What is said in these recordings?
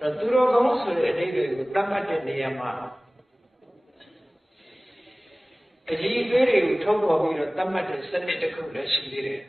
တော့သူတော်ကောင်းဆိုတဲ့အဓိပ္ပာယ်ကိုသတ်မှတ်တဲ့နေရာမှာအကြီးအသေးတွေကိုထုတ်ပေါ်ပြီးတော့သတ်မှတ်တဲ့စနစ်တစ်ခုလည်းရှိသေးတယ်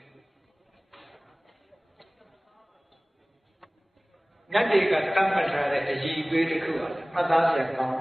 ငတ်တွေကတတ်မှတ်ထားတဲ့အည်အသွေးတစ်ခုပါမှတ်သားစရာကောင်း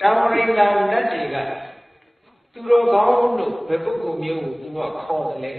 တာဝရိန္ဒာနတ်တွေကသူတော်ကောင်းလို့ဘယ်ပုဂ္ဂိုလ်မျိုးကိုသူကခေါ်တယ်လဲ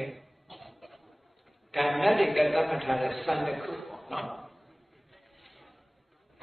ဒါနတ်တွေကတတ်မှတ်ထားတဲ့စံတစ်ခုပေါ့နော်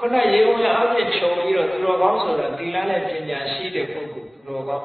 ခုနရေဝင်အပြင်ခြုံပြီးတော့သူတော်ကောင်းဆိုတာသီလနဲ့ပညာရှိတဲ့ပုဂ္ဂိုလ်သူတော်ကောင်း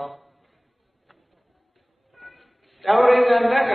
တာဝရိန္ဒာနတ်က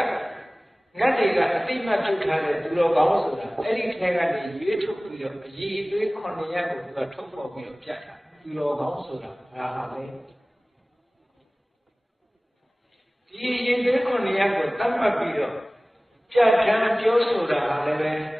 ငတ်တွေကအတိမတ်ထုတ်ထားတဲ့သူတော်ကောင်းဆိုတာအဲ့ဒီထဲကနေရွေးထုတ်ပြီးတော့အည်အသွေး9ရက်ကိုသူကထုတ်ပေါ်ပြီးတော့ပြတ်တာသူတော်ကောင်းဆိုတာဘာဟာလဲဒီအည်အသွေး9ရက်ကိုတတ်မှတ်ပြီးတော့ပြတ်ထမ်းပြောဆိုတာဟာလည်းပဲ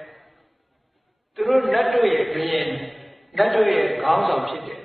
သူတို့လက်တို့ရဲ့ဘုရင်လက်တို့ရဲ့ခေါင်းဆောင်ဖြစ်တယ်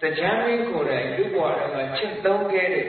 တရားမင်းကိုယ်တိုင်လူ့ဘဝတွေကချစ်သုံးခဲ့တဲ့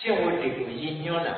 ကျင့်ဝတ်တွေကိုရည်ညွှန်းတာ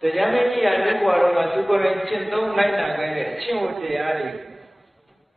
တရားမင်းကြီးကလက်ဘွားတော်ကသူကိုယ်တိုင်ကျင့်သုံးလိုက်နာခဲ့တဲ့ကျင့်ဝတ်တရားတွေ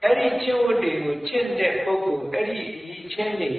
အဲ့ဒီကျင့်ဝတ်တွေကိုကျင့်တဲ့ပုဂ္ဂိုလ်အဲ့ဒီအချင်းတွေ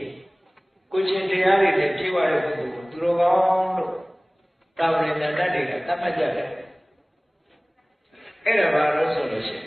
ကိုကျင့်တရားတွေနဲ့ပြေဝတဲ့ပုဂ္ဂိုလ်သူတော်ကောင်းလို့တာဝရဏတတ်တွေကသတ်မှတ်ကြတယ် အဲ့ဒါဘာလို့ဆိုလို့ရှိရင်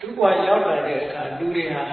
သူ့ဘဝရောက်လာတဲ့အခါလူတွေဟာ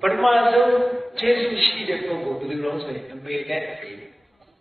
ပထမဆုံးကျေးဇူးရှိတဲ့ပုဂ္ဂိုလ်ဘယ်လိုလဲဆိုရင်အမေနဲ့အဖေ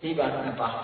ဒီပါနှစ်ပါး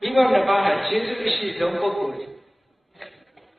ဒီပါနှစ်ပါးဟာကျေးဇူးရှိဆုံးပုဂ္ဂိုလ်တွေ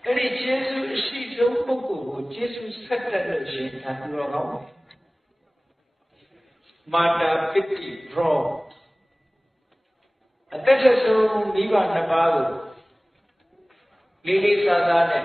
အဲ့ဒီကျေးဇူးရှိဆုံးပုဂ္ဂိုလ်ကိုကျေးဇူးဆက်တတ်လို့ရှိရင်ဒါသူတော်ကောင်းတယ် မာတာပိတိရောအသက်ဆုံးမိဘနှစ်ပါးကိုလေးလေးစားစားနဲ့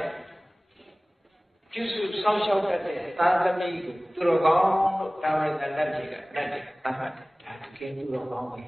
ပြုစုစောင့်ရှောက်တတ်တဲ့သာသမီကိုသူတော်ကောင်းလို့တာဝရဏလက်ကြီးကလက်တယ်သတ်မှတ်တယ်ဒါတကယ်သူတော်ကောင်းပဲ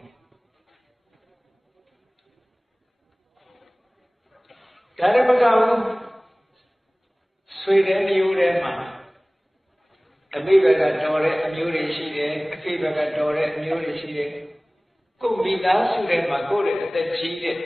ဒါလည်းမကဘူးဆွေတဲ့မျိုးထဲမှာ အမိဘကတော်တဲ့အမျိုးတွေရှိတယ်အဖေဘကတော်တဲ့အမျိုးတွေရှိတယ်ကိုမိသားစုထဲမှာကိုယ့်ရဲ့အသက်ကြီးတဲ့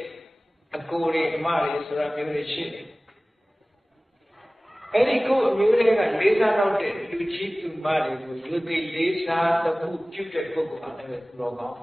အကိုတွေအမတွေဆိုတာမျိုးတွေရှိတယ်အဲ့ဒီကိုအမျိုးတွေကလေးစားတော့တဲ့လူကြီးသူမတွေကိုလူသိလေးစားတခုပြုတဲ့ပုဂ္ဂိုလ်အားလည်းသူတော်ကောင်း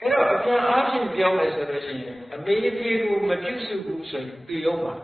အဲ့တော့အပြန်အားဖြင့်ပြောမယ်ဆိုလို့ရှိရင်အမေအဖေကိုမပြုစုဘူးဆိုရင်သူရုံးပါ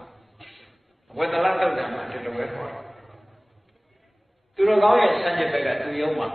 ဝတ္တလတုတ်တံမှာဒီလိုပဲခေါ်တယ်သူတော်ကောင်းရဲ့စံချက်ဘက်ကသူရုံးပါ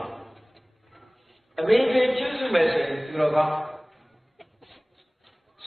အမေအဖေပြုစုမယ်ဆိုရင်သူတော်ကောင်း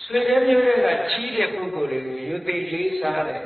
ဆွေတဲ့မျိုးတွေကချီးတဲ့ပုဂ္ဂိုလ်တွေကိုယူသိလေးစားတယ်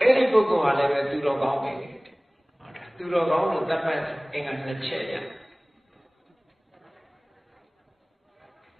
အဲ့ဒီပုဂ္ဂိုလ်ဟာလည်းပဲသူတော်ကောင်းပဲသူတော်ကောင်းလို့သတ်မှတ်အင်္ဂါနှစ်ချက်ရ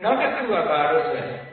နောက်တစ်ခုကဘာလို့ဆိုရင်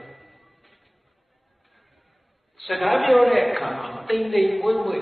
စကားပြောတဲ့အခါမှာတိမ်တိမ်ဝိဝိ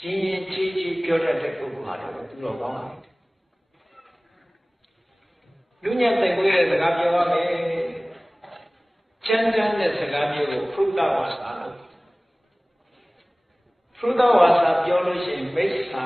ကြီးရင်ကြီးကြီးပြောတတ်တဲ့ပုဂ္ဂိုလ်ဟာလည်းသူတော်ကောင်းတယ်လူညံ့သိမ်ဝေးတဲ့စကားပြောရမယ်ချမ်းချမ်းတဲ့စကားမျိုးကိုဖုဒ္ဓဝါစာလို့ဖုဒ္ဓဝါစာပြောလို့ရှိရင်မိစ္ဆာ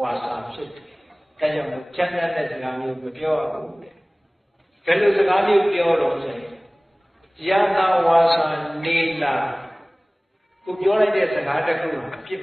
ဝါစာဖြစ်တယ်ဒါကြောင့်ချမ်းချမ်းတဲ့စကားမျိုးမပြောရဘူးတဲ့ဘယ်လိုစကားမျိုးပြောတော့ဆိုရင် ယတာဝါစာနေလာကိုပြောလိုက်တဲ့စကားတစ်ခုအပြစ်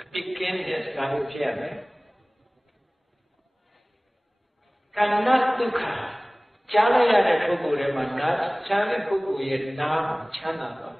အပြစ်ကင်းတဲ့စကားမျိုးဖြစ်ရမယ်ကန္နဒုက္ခကြားလိုက်ရတဲ့ပုဂ္ဂိုလ်တွေမှာနားချမ်းတဲ့ပုဂ္ဂိုလ်ရဲ့နားချမ်းသာသွား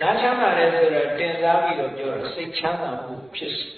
နားချမ်းသာတယ်ဆိုတော့တင်စားပြီးတော့ပြောတော့စိတ်ချမ်းသာမှုဖြစ်စေ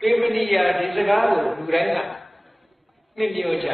ပေမဏိယာဒီစကားကိုလူတိုင်းက နှိမ့်ပြောကြ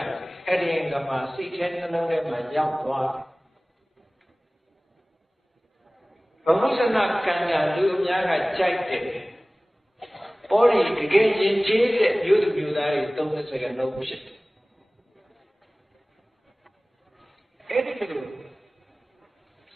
အဲ့ဒီကမှစိတ်ထဲနှလုံးထဲမှာရောက်သွားဘုဟုဇနကံကလူအများကကြိုက်တယ်ပေါ်ရီတကယ်ရင်ကျေးတဲ့မျိုးသူမျိုးသားတွေ30စက္ကန့်လုံးဖြစ်တယ်အဲ့ဒီလို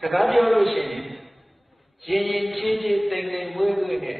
စကားပြောလို့ရှိရင်ရင်ရင်ကျေးကျေးတိမ်တိမ်မွေးမွေးနဲ့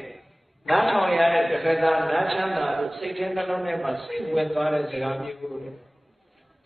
နားထောင်ရတဲ့တစ်ခါသားနားချမ်းသာလို့စိတ်ထဲနှလုံးထဲမှာစိတ်ဝင်သွားတဲ့စကားမျိုးကိုလေ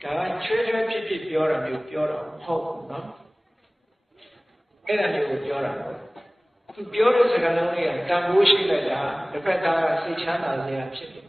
ဒါကချွဲချွဲဖြစ်ဖြစ်ပြောတာမျိုးပြောတာမဟုတ်ဘူးနော်အဲ့ဒါမျိုးကိုပြောတာသူပြောတဲ့စကားလုံးတွေကတန်ဖိုးရှိလိုက်တာတစ်ဖက်သားကစိတ်ချမ်းသာစရာဖြစ်တယ်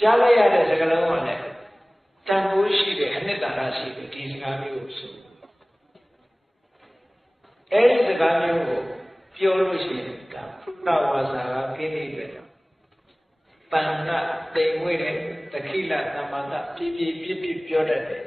ကြားလိုက်ရတဲ့စကားလုံးကလည်းတန်ဖိုးရှိတဲ့အနှစ်သာရရှိတယ်ဒီစကားမျိုးကိုဆိုအဲဒီစကားမျိုးကို ပြောလို့ရှိရင်ဒါဖုဒ္ဓဝါစာကကိနေတယ်တဏ္ဍတိမ်ဝိတဲ့တခိလသမ္မာတပြည့်ပြည့်ပြည့်ပြည့်ပြောတတ်တယ်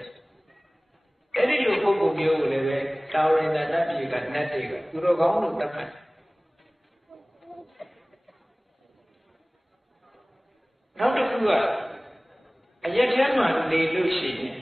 အဲ့ဒီလိုပုဂ္ဂိုလ်မျိုးကိုလည်းပဲတာဝရဏတပြေကနတ်တွေကသူတော်ကောင်းလို့တတ်မှတ်နောက်တစ်ခုကအရက်ထဲမှာနေလို့ရှိရင်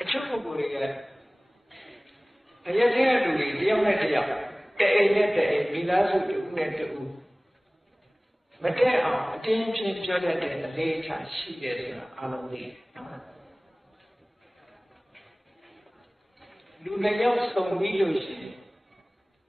အချို့ပုဂ္ဂိုလ်တွေကအရက်ထဲကလူတွေတယောက်နဲ့တယောက် တအိမ်နဲ့တအိမ်မိသားစုတူနဲ့တူမတည့်အောင်အတင်းချင်းပြောတတ်တဲ့အလေးအချရှိတယ်ဆိုတာအလုံးလေးလူနှစ်ယောက်စုံပြီးလို့ရှိရင်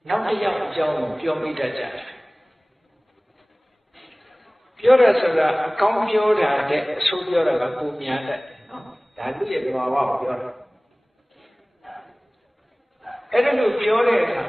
နောက်တစ်ယောက်အကြောင်းကိုပြောမိတတ်ကြတယ်ပြောရဆိုတာအကောင်းပြောတာတဲ့အဆိုးပြောတာကပုံများတတ်တယ်နော်ဒါသူ့ရဲ့သဘာဝကိုပြောတာအဲ့ဒါလို့ပြောတဲ့အခါ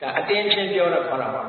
ဒါအတင်းချင်းပြောတော့ခေါ်တာပါ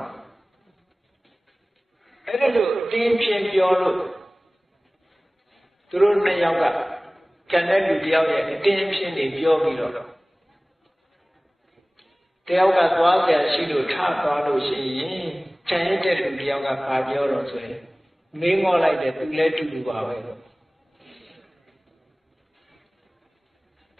အဲ့ဒါလို့အတင်းချင်းပြောလို့သူတို့နှစ်ယောက်ကကျန်တဲ့လူတယောက်ရဲ့အတင်းချင်းတွေပြောပြီးတော့တယောက်ကသွားကြရှိလို့ထသွားလို့ရှိရင်ကျန်ရတဲ့လူတယောက်ကပါပြောတော့ဆိုရင်မင်းငေါ်လိုက်တယ်သူလည်းတူတူပါပဲအဲ့တော့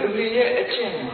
လူတွေရဲ့အကျင့်မှာဒီ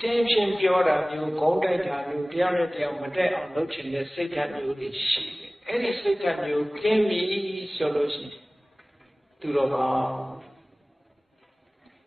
တင်းချင်းပြောတာမျိုးဂုံးတိုက်တာမျိုးတရားနဲ့တရားမတက်အောင်လုပ်ချင်တဲ့စိတ်ဓာတ်မျိုးတွေရှိတယ်။အဲ့ဒီစိတ်ဓာတ်မျိုးကင်းပြီဆိုလို့ရှိရင်သူတော်ကောင်း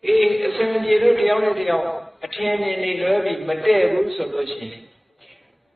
အေးအစင်ပြေလို့တရားနဲ့တရားအထင်မြင်နေလွဲပြီးမတည့်ဘူးဆိုလို့ရှိရင်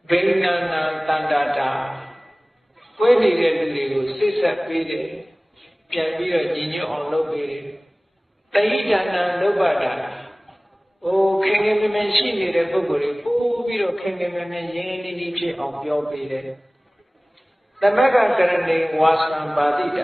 ဘိန္နာနာတန္တာတာကွဲနေတဲ့လူတွေကိုစိတ်ဆက်ပေးတယ်ပြန်ပြီးတော့ညီညွတ်အောင်လုပ်ပေးတယ်တတိဒါနလုပ်ပါတာ ဟိုခင်ခင်မင်မင်ရှိနေတဲ့ပုဂ္ဂိုလ်တွေပို့ပြီးတော့ခင်ခင်မင်မင်ရင်းနှီးနှီးဖြစ်အောင်ပြောပေးတယ်။သမက္ကကရဏေဝါစံပါတိတ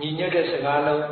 ညီညွတ်တဲ့စကားလုံး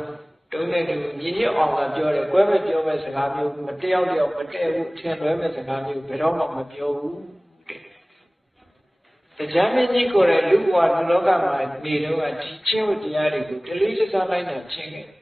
တုံးနဲ့တူညီညွတ်အောင်ကပြောတယ်။ကွဲမပြောမဲ့စကားမျိုးမတယောက်တယောက်မတည့်ဘူးထင်လွဲမဲ့စကားမျိုးဘယ်တော့မှမပြောဘူး။တရားမင်းကြီးကိုယ်ရဲ့လူ့ဘဝလူလောကမှာနေတော့ဒီချင်းဝတရားတွေကိုတလေးစကားလိုက်တာချင်းခဲ့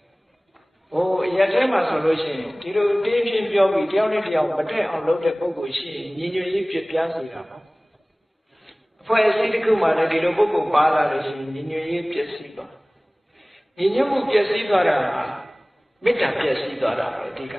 ဟိုအရက်ထဲမှာဆိုလို့ရှိရင်ဒီလိုတင်းပြင်းပြောပြီးတယောက်နဲ့တယောက်မတက်အောင်လုပ်တဲ့ပုံကိုရှိရင်ညီညွတ်ရေးဖြစ်ပြားစေတာပါအဖွဲ့အစည်းတစ်ခုမှလည်းဒီလိုပုံကိုပါလာလို့ရှိရင်ညီညွတ်ရေးပြည့်စည်သွားညီညွတ်မှုပြည့်စည်သွားတာမေတ္တာပြည့်စည်သွားတာပဲအဓိက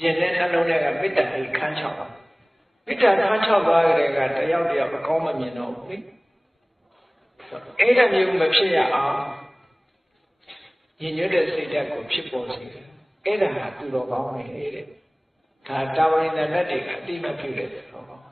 ရင်ထဲနှလုံးထဲကမေတ္တာကြီးခန်းချောက်ပါမေတ္တာခန်းချောက်သွားကြတဲ့ကတယောက်တယောက်အကောင်းမမြင်တော့ဘူးလေအဲ့ဒါမျိုးမဖြစ်ရအောင် ညညွတ်တဲ့စိတ်ဓာတ်ကိုဖြစ်ပေါ်စေတယ်။အဲ့ဒါဟာသူတော်ကောင်းပဲတဲ့။ဒါတာဝရိဏနဲ့တွေကအတိမပြုတဲ့သူတော်ကောင်း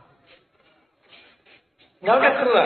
။နောက်တစ်ခုက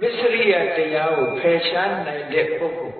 မစ္စရိယတရားကိုဖယ်ရှားနိုင်တဲ့ပုဂ္ဂိုလ်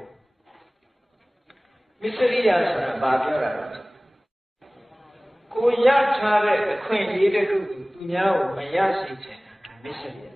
မစ္စရိယဆိုတာဘာပြောတာလဲ။ကိုရထားတဲ့အခွင့်အရေးတစ်ခုကိုသူများကိုမရစေချင်တာမစ္စရိယ။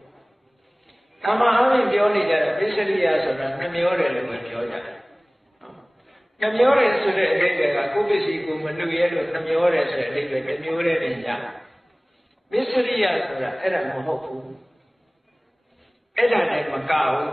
အမှန်အမှန်ပြောနေကြတဲ့ပစ္စရိယဆိုတာနှမျောတယ်လို့ပြောကြတယ်။နှမျောတယ်ဆိုတဲ့အဓိပ္ပာယ်ကကိုယ်ပစ္စည်းကိုမလူရဲလို့နှမျောတယ်ဆိုတဲ့အဓိပ္ပာယ်တစ်မျိုးတည်းနဲ့ညာ။ပစ္စရိယဆိုတာအဲ့ဒါမဟုတ်ဘူး။အဲ့ဒါနဲ့မကဘူး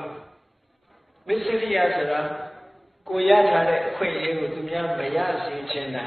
။ပစ္စရိယဆိုတာကိုရထားတဲ့အခွင့်အရေးကိုသူများမရစေချင်တာ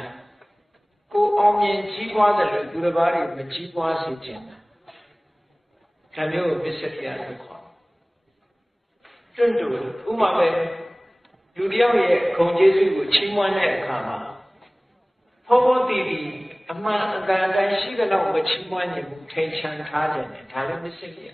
။ကိုအောင်မြင်ကြီးပွားတယ်လို့သူတစ်ပါးတွေမကြီးပွားစေချင်တာ။ဒါမျိုးကိုပစ္စရိယလို့ခေါ် တွန့်တူဥမာပဲလူတယောက်ရဲ့ဂုံကျေးဇူးကိုချီးမွမ်းတဲ့အခါမှာဖောဖောတည်တည်အမှန်အကန်တိုင်းရှိတဲ့လောက်မချီးမွမ်းခြင်းဘူးထိန်ချန်ထားခြင်းနဲ့ဒါလည်းမစ္စရိယ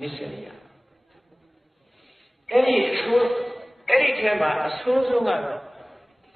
မစ္စရိယအဲ့ဒီအဆိုးအဲ့ဒီထဲမှာအဆိုးဆုံးကတော့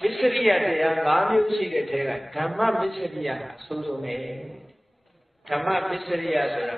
မစ္စရိယတရား၅မျိုးရှိတဲ့ထဲကဓမ္မမစ္စရိယအဆိုးဆုံးပဲဓမ္မမစ္စရိယဆိုတာ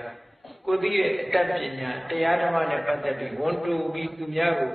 ကိုသိတဲ့အတတ်ပညာတရားဓမ္မနဲ့ပတ်သက်ပြီးဝန်တူပြီးသူများကို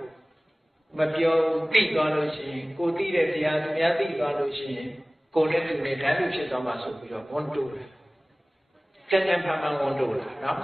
မပြောသိသွားလို့ရှိရင်ကိုသိတဲ့တရားသူများသိသွားလို့ရှိရင်ကိုနဲ့သူနဲ့ဓာတ်လူဖြစ်သွားမှာဆိုပြီးတော့ဝန်တူတယ်။ကျန်ကျန်ဖန်ဖန်ဝန်တူတာနော်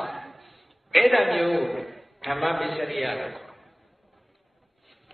။အဲ့ဒါမျိုးဓမ္မပစ္စရိယလို့ခေါ်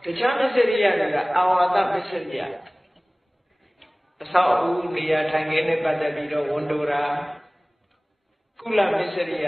တခြားမစ္စရိယတွေကအာဝါဒမစ္စရိယအဆောက်အဦနေရာထိုင်ခင်းနဲ့ပတ်သက်ပြီးတော့ဝန်တိုတာကုလမစ္စရိယ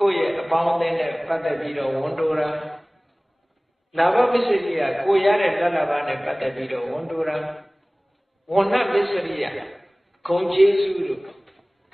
ကိုယ့်ရဲ့အပေါင်းအသင်းနဲ့ပတ်သက်ပြီးတော့ဝန်တိုတာလာဘမစ္စရိယကိုရတဲ့လလဘနဲ့ပတ်သက်ပြီးတော့ဝန်တိုတာဝဏမစ္စရိယဂုံကျေးဇူးတို့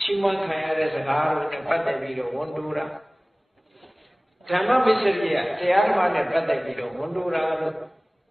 ချီးမွမ်းခံရတဲ့စကားတို့နဲ့ပတ်သက်ပြီးတော့ဝန်တိုတာဓမ္မမစ္စရိယတရားဓမ္မနဲ့ပတ်သက်ပြီးတော့ဝန်တိုတာလို့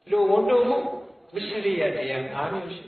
လူဝန်တိုမှုမစ္စရိယတရား၅မျိုးရှိ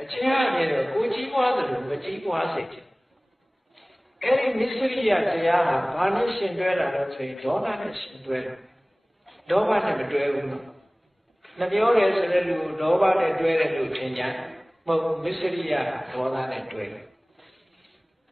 အချင်းအမြင်တော့ကိုကြီးပွားသလိုမကြီးပွားစေချင် အဲ့ဒီမစ္စရိယတရားဟာဘာနဲ့ရှင်တွဲတာလဲဆိုရင်ဒေါသနဲ့ရှင်တွဲတာဒေါဘနဲ့မတွဲဘူးနော်နှမျောတယ်ဆိုတဲ့လူကိုဒေါဘနဲ့တွဲတယ်လို့ထင်ကြမဟုတ်ဘူးမစ္စရိယဒေါသနဲ့တွဲတယ်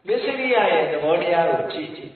မစ္စရိယရဲ့သဘောတရားကိုကြည့်ကြည့်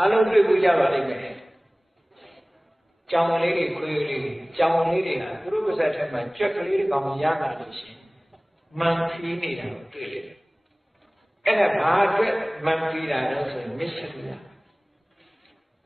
အလုံးတွေ့ကြပါလိမ့်မယ်ကြောင်လေးတွေခွေးလေးတွေကြောင်လေးတွေကသူတို့ပါဇက်ထဲမှာကြက်ကလေးတွေကောင်ရလာလို့ရှိရင် မန်ဖီးနေတာကိုတွေ့တယ်အဲ့ဒါဘာအတွက်မန်ဖီးတာလဲဆိုရင်မစ္စရိယ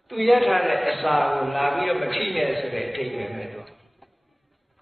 သူရထားတဲ့အစာကိုလာပြီးတော့မထိနဲ့ဆိုတဲ့အထိပ်ပဲပဲတော့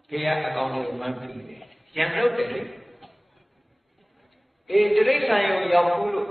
ဒီကအကောင်းလေးမန်ဖီးတယ်ရံလို့တယ်လေအေးတိရစ္ဆာန်ရုံရောက်ဘူးလို့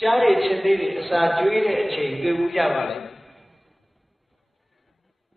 ကြားရချင်းသေးတွေအစာကျွေးတဲ့အချိန်တွေ့ဘူးကြပါလိမ့်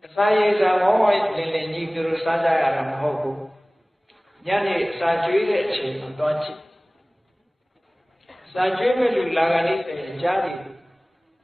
အစာရည်စာဝေါင်းဝိုင်းလင်လင်ကြီးသူတို့စားကြရတာမဟုတ်ဘူး ညနေစာကျွေးတဲ့အချိန်မှာသွားကြည့်စာကျွေးမဲ့လူလာကနေပြန်ကြားတယ်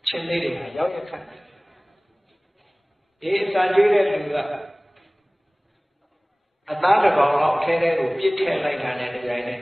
ချင်းလေးတွေကရောက်ရခတ်တယ်ဒီအစာကျွေးတဲ့လူကအသားတစ်ကောင်လောက်ထဲထဲကိုပြစ်ထည့်လိုက်တာနဲ့ဒီတိုင်းနဲ့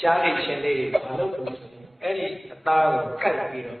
ကြားရချင်းလေးတွေဘာလို့လဲဆိုရင်အဲ့ဒီအသားကိုကတ်ပြီးတော့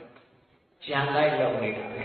ကြံလိုက်လောက်နေတာပဲ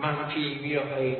မှန်ဖြီပြီးတော့အဲ့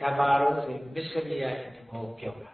ဒါပါလို့ဆိုမစ္စရိယရဲ့သဘောပြောတာနော်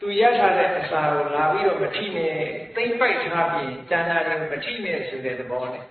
သူရထားတဲ့အစာကိုလာပြီးတော့မထိနဲ့သိမ့်ပိုက်ထားပြီးကျန်တာတွေမထိနဲ့ဆိုတဲ့သဘောနဲ့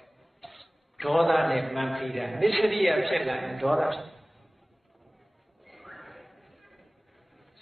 ဒေါသနဲ့မှန်ဖြီတာမစ္စရိယဖြစ်လာရင်ဒေါသဖြစ်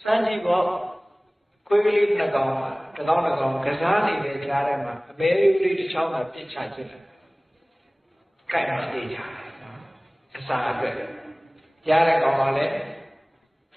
စမ်းကြည့်ပေါ့ခွေးကလေးနှစ်ကောင်မှာတစ်ကောင်တစ်ကောင်ကစားနေတဲ့ကြားထဲမှာအမဲလေးလေးတစ်ချောင်းကပြစ်ချခြင်းတယ်။ကြိုက်မှသိကြတယ်နော်။အစာအတွက်ရတဲ့ကောင်ကလည်း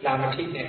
လာမထိနဲ့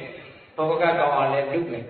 ဘောကကောင်ကလည်းလူမယ်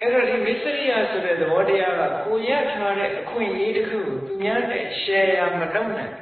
အဲ့တော့ဒီမစ္စရိယဆိုတဲ့သဘောတရားကကိုရထားတဲ့အခွင့်အရေးတစ်ခုကိုသူများနဲ့ share ရမလုပ်နိုင်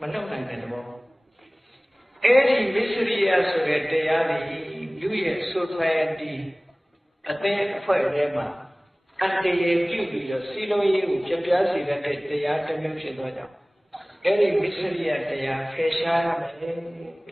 မလုပ်နိုင်တဲ့သဘောအဲ့ဒီမစ္စရိယဆိုတဲ့တရားတွေလူရဲ့ society အသိအဖွဲ့ထဲမှာအတ္တရေပြုပြီးတော့စီလုံးရေးကိုပြပြစေတဲ့တရားတစ်မျိုးဖြစ်သွားကြအောင်အဲ့ဒီမစ္စရိယတရားဖယ်ရှားရမယ်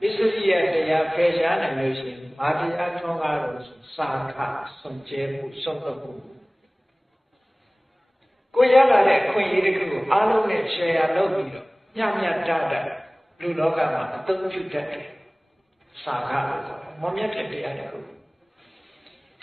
မစ္စရိယတရားဖယ်ရှားနိုင်လို့ရှိရင်ဘာတရားထွန်းကားလို့စာခစွန့်ကြဲမှုစွန့်သက်မှုကိုရလာတဲ့အခွင့်အရေးတစ်ခုကိုအားလုံးနဲ့ share လုပ်ပြီးတော့ညံ့ညံ့တတလူလောကမှာအသုံးပြုတတ်တယ်စာခလို့ခေါ်တယ်မမြတ်တဲ့တရားတစ်ခုဒါ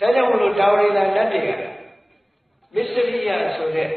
ကြောင့်မလို့တာဝရိလာလက်တွေကမစ္စရိယဆိုတဲ့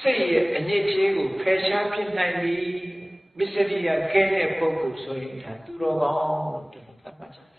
စိတ်ရဲ့အညစ်အကြေးကိုဖယ်ရှားဖြစ်နိုင်ပြီ မစ္စရိယကဲတဲ့ပုဂ္ဂိုလ်ဆိုရင်ဒါသူတော်ကောင်းလို့သတ်မှတ်ကြတယ်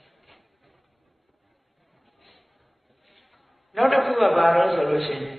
နောက်တစ်ခုကဘာလို့ဆိုလို့ရှိရင်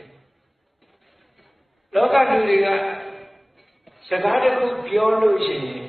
လောကလူတွေကစကားတစ်ခုပြောလို့ရှိရင်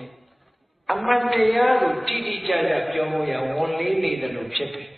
အမှန်တရားကိုတိတိကျကျပြောဖို့ရဝန်လေးနေတယ်လို့ဖြစ်တယ်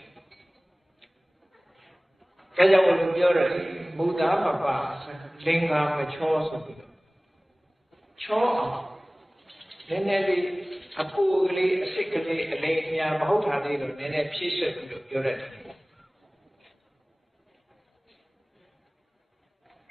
ဒါကြောင့်ဘုရားပြောတယ်မူသားမပါလင်္ကာမချောဆိုပြီးတော့ချောအောင် နည်းနည်းလေးအပူကလေးအစစ်ကလေးအလေးအများမဟုတ်တာလေးတော့နည်းနည်းဖြည့်ဆွတ်ပြီးတော့ပြောရတယ်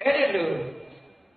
အဲ့ဒီလို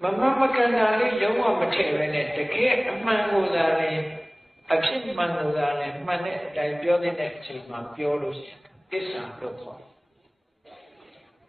မမမကန်တာလေးလုံးဝမထည့်ပဲနဲ့တကယ်အမှန်ကိုသာလေအဖြစ်မှန်ကိုသာလေမှန်တဲ့အတိုင်းပြောတဲ့အချိန်မှာပြောလို့ရှိရင်သစ္စာလို့ခေါ်တယ်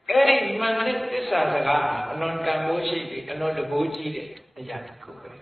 အဲ့ဒီမှန်တဲ့သစ္စာစကားအလွန်တန်ဖိုးရှိပြီးအလွန်တဘိုးကြီးတဲ့အရာတစ်ခုပဲ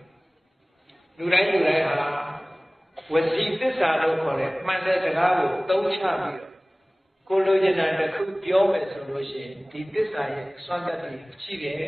လူတိုင်းလူတိုင်းဟာဝစီသစ္စာလို့ခေါ်တဲ့မှန်တဲ့စကားကိုသုံးချပြီးတော့ကိုလိုချင်တာတစ်ခုပြောမယ်ဆိုလို့ရှိရင်ဒီသစ္စာရဲ့စွမ်းတတ်တည်ရှိတယ်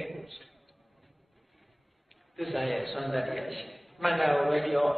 သစ္စာရဲ့စွမ်းတတ်တည်ရှိမှန်တာကိုပဲပြော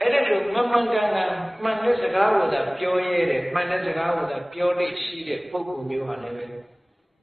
အဲ့ဒါလိုမမှန်ကန်တာမှန်တဲ့စကားကိုသာပြောရဲတယ်မှန်တဲ့စကားကိုသာပြောလို့ရှိတဲ့ပုဂ္ဂိုလ်မျိုးဟာလည်းပဲ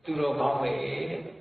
သူတော်ကောင်းပဲတဲ့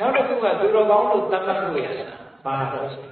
နောက်တစ်ခုကသူတော်ကောင်းလို့သတ်မှတ်လို့ရတာဘာလို့ဆို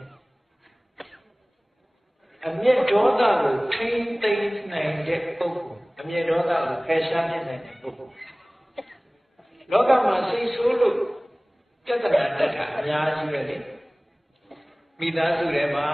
အမျက်ဒေါသကိုထိမ့်သိမ့်နိုင်တဲ့ပုဂ္ဂိုလ်အမျက်ဒေါသကိုဖယ်ရှားနိုင်တဲ့ပုဂ္ဂိုလ်လောကမှာစိတ်ဆိုးလို့ပြဿနာတက်တာအများကြီးပဲလေမိသားစုထဲမှာ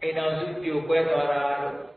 အိမ်တော်စုပြိုကွဲသွားတာလို့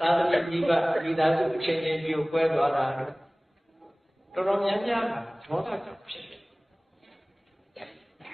သာသမီမိဘမိသားစုအချင်းချင်းပြိုကွဲသွားတာလို့တော်တော်များများကဒေါသကြောင့်ဖြစ်တယ်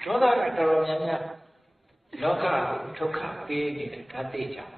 ဒေါသကတော်တော်များများလောကကိုဒုက္ခပေးနေတဲ့ဓာတ်သိကြတယ်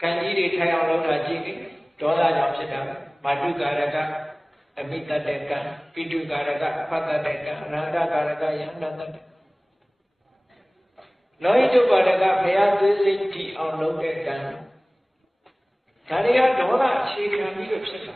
ကံကြီးတွေထိုင်အောင်လုပ်တာကြည့်တယ်ဒေါသကြောင့်ဖြစ်တာမာတုကာရကအမိတတကံပိတုကာရကအဖတတကံအနန္တကာရကယန္တတတ လောဟိတုပါရကဘုရားသွေးစိတ်ကြည့်အောင်လုပ်တဲ့ကံဒါတွေကဒေါသအခြေခံပြီးတော့ဖြစ်တာ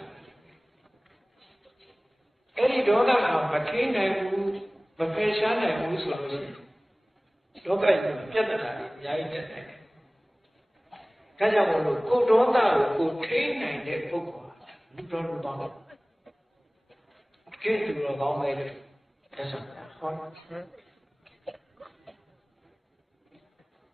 အဲ့ဒီဒေါသကမထိန်နိုင်ဘူးမဖယ်ရှားနိုင်ဘူးဆိုလို့ရှိရင်ဒုက္ခကြီးပြတ်တာတွေအများကြီးတက်တယ်ဒါကြောင့်မို့လို့ကိုဒေါသကိုကိုထိန်းနိုင်တဲ့ပုဂ္ဂိုလ်ဟာလူတော်လူတော်ကဲသူတော်ကောင်းပဲလို့သက်ဆောင်တာဟော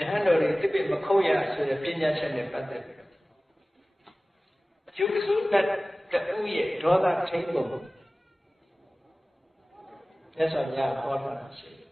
ယဟန်တော်တွေတိပိမခုတ်ရဆိုတဲ့ပညာချက်နဲ့ပတ်သက်ပြီးတော့ယုတ်စုတတ်တူရဲ့ဒေါသထိန်းပုံသက်ဆောင်ရဟောထားတာရှိတယ်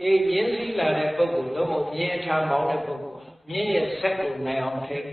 အေးမြင်းစည်းလာတဲ့ပုဂ္ဂိုလ်လုံးဝမြင်းအထာမောင်းတဲ့ပုဂ္ဂိုလ်မြင်းရဲ့ဇက်ကိုနိုင်အောင်ထိန်း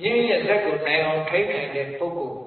မြင်းရဲ့ဇက်ကိုနိုင်အောင်ထိန်းနိုင်တဲ့ပုဂ္ဂိုလ်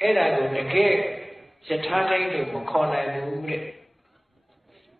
အဲ့ဒါကိုတကယ် ယထာတိုင်းလို့မခေါ်နိုင်ဘူးတဲ့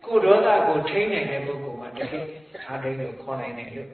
ကိုဒေါသကိုထိန်းနိုင်တဲ့ပုဂ္ဂိုလ်မှာတကယ်ယထာတိုင်းလို့ခေါ်နိုင်တယ်လို့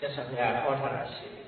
ကျက်ဆရာဟောထားတာရှိတယ်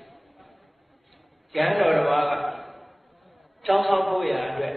ကျမ်းတော်တော်ကကျောင်းဆောင်ဖို့ရအတွက်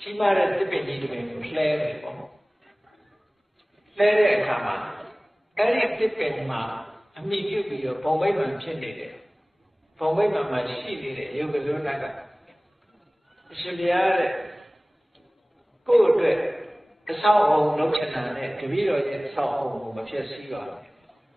ကြီးမားတဲ့တစ်ပင်ကြီးတစ်ပင်ကိုလှဲတယ်ပေါ့လှဲတဲ့အခါမှာအဲ့ဒီတစ်ပင်မှာအမိပြုတ်ပြီးတော့ပုံမိတ်မှန်ဖြစ်နေတယ် ပုံမိတ်မှန်မှာရှိနေတဲ့ယုတ်ကလေးနာကအရှင်ဘုရားတဲ့ကိုယ့်အတွက်အဆောက်အအုံလုပ်ချင်တာနဲ့တပည့်တော်ရဲ့အဆောက်အအုံကိုမဖြစ်စည်းပါဘူး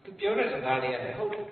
သူပြောတဲ့စကားလေးကလည်းဟုတ်တယ်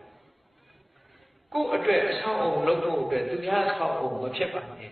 ကိုယ့်အတွက်အဆောက်အုံလုပ်ဖို့အတွက်သူများအဆောက်အုံမဖြစ်ပါနဲ့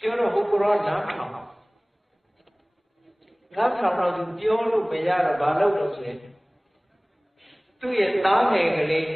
ပြောတော့ဟိုကရောနားထောင်နားထောင်တော့သူပြောလို့မရတော့ဘာလုပ်လို့ဆိုရင်သူ့ရဲ့သားငယ်ကလေး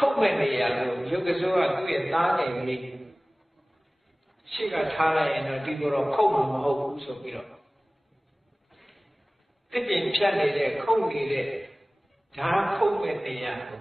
ခုတ်မဲ့နေရလို့ယုတ်ကစိုးကသူ့ရဲ့သားငယ်ကလေးရှိကထားလိုက်ရင်တော့ဒီကိုတော့ခုတ်မှာမဟုတ်ဘူးဆိုပြီးတော့တစ်ပြင်ဖြတ်နေတဲ့ခုတ်နေတဲ့ဓာခုတ်မဲ့နေရကို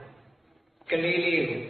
ကလေးလေးကို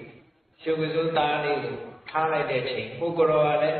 ရုပ်ကစိုးသားလေးကိုထားလိုက်တဲ့ချိန်ပုဂ္ဂရောကလည်း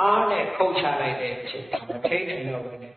အားနဲ့ခုတ်ချလိုက်တဲ့ချိန်မထိတ်နိုင်တော့ဘူးနဲ့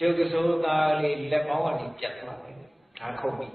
ရုပ်ကစိုးသားလေးလက်ပေါင်းကနေပြတ်သွားတယ်ဒါခုတ်ပြီး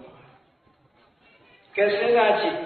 ကဲစဉ်းစားကြည့်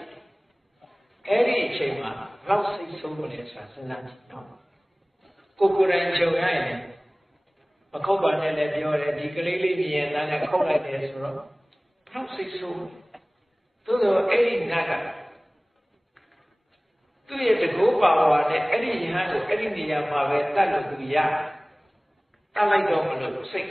အဲ့ဒီအချိန်မှာလောက်စိတ်ဆိုးလို့လဲဆိုတာစဉ်းစားကြည့်နော်ကိုကိုယ်တိုင်ကြုံရရင်မခုတ်ပါနဲ့လည်းပြောတယ်ဒီကလေးလေးမြင်တဲ့နဲ့ခုတ်လိုက်တယ်ဆိုတော့လောက်စိတ်ဆိုးသို့သောအဲ့ဒီနတ်ကသူ့ရဲ့တကူပါဝါနဲ့အဲ့ဒီယဟန်ကိုအဲ့ဒီနေရာမှာပဲတတ်လို့သူရတတ်လိုက်တော့မလို့စိတ်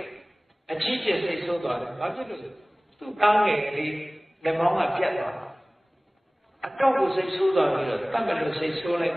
အချစ်ကျစိတ်ဆိုးသွားတယ်ဘာဖြစ်လို့လဲသူ့ကားငယ်ကလေး လက်မောင်းကပြတ်သွားတာအတော့ကိုစိတ်ဆိုးသွားပြီးတော့တတ်မလို့စိတ်ဆိုးလိုက်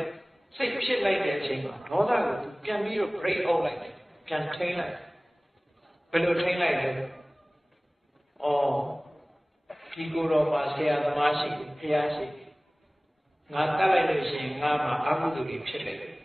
စိတ်ဖြစ်လိုက်တဲ့အချိန်မှာဒေါသကိုသူပြန်ပြီးတော့ break out လိုက်တယ်ပြန်ထိန်းလိုက်ဘယ်လိုထိန်းလိုက်လဲအော်ဒီကိုယ်တော်မှာဆရာသမားရှိတယ်ဘုရားရှိတယ်ငါတတ်လိုက်လို့ရှိရင်ငါမှာအကုသိုလ်တွေဖြစ်လိုက်တယ်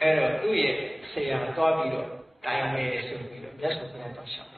အဲ့တော့သူ့ရဲ့ဆရာသွားပြီးတော့တိုင်မယ်ဆိုပြီးတော့မြတ်စွာဘုရားတော့ရှောက်တယ်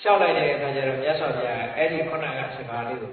ရှောက်လိုက်တဲ့အခါကျတော့မြတ်စွာဘုရားအဲ့ဒီခုနကစကားလေးကို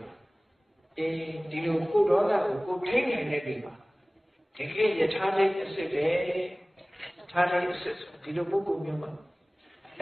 အေးဒီလိုကိုဒေါသကိုကိုထိန်းနိုင်တဲ့ဒီမှာတကယ်ယထာတိအစ်စ်ပဲထားတဲ့အစ်စ်ဒီလိုပုဂ္ဂိုလ်မျိုးမှာ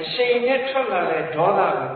အရှိန်နဲ့ထွက်လာတဲ့ဒေါသကို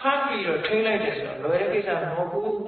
ဖမ်းပြီးတော့ထိန်းလိုက်တယ်ဆိုတော့လွယ်တဲ့ကိစ္စမဟုတ်ဘူး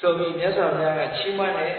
ဆိုပြီးမြတ်စွာဘုရားကချီးမွမ်းတယ်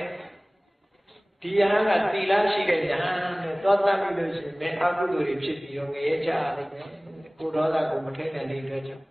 ဒီယဟန်ကသီလရှိတဲ့ယဟန်နဲ့တောသတ်ပြီးလို့ရှိရင်မဲအကုသိုလ်တွေဖြစ်ပြီးတော့ငရဲကြရလိမ့်မယ် ကိုဒေါသကိုမထိန်းနိုင်တဲ့အတွက်ကြောင့်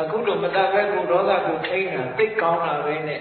အခုလိုမတတ်ပဲကိုဒေါသကိုထိန်းတာသိကောင်းတာပဲနဲ့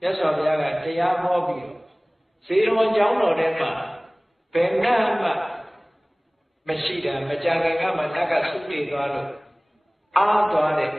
မြတ်စွာဘုရားကတရားဟောပြီးဇေယျကျောင်းတော်ထဲမှာဘယ်နှမှမရှိတာမကြခင်ကမှတက်ကသုတေသွားလို့အားသွားတဲ့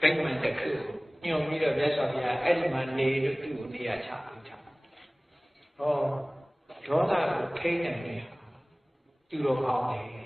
ဗိမ္မာန်တစ်ခုကိုညွန်ပြီးတော့မြတ်စွာဘုရားအဲ့ဒီမှာနေလို့သူ့ကိုနေရာချပေးချ။ဟောဒေါသကိုထိန်းနိုင်တယ်သူတော်ကောင်းတယ်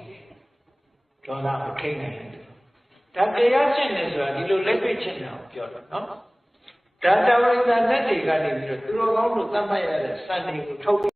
ဒေါသကိုထိန်းနိုင်တယ်ဒါတရားကျင့်တယ်ဆိုတာဒီလိုလက်တွေ့ကျင့်တာကိုပြောတာနော်ဒါတဝိဇ္ဇာနဲ့တွေကနေပြီးတော့သူတော်ကောင်းတို့သတ်မှတ်ရတဲ့စံတွေကိုထုတ်